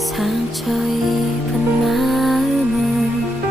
상처 입은 마음은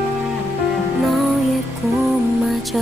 너의 꿈마저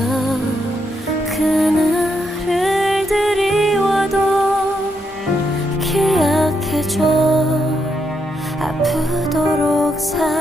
그늘을 드리워도 기억해줘. 아프도록 사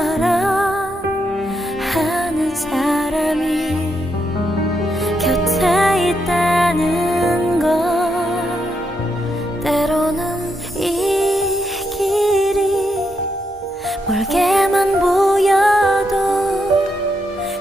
멀게만 보여도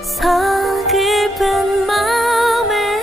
서글픈 마음에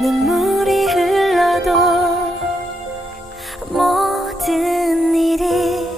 눈물이 흘러도 모든 일이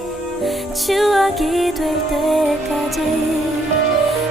추억이 될 때까지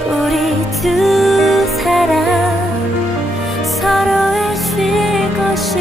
우리 두 사람 서로의 쉴 것이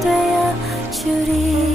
되어 주리.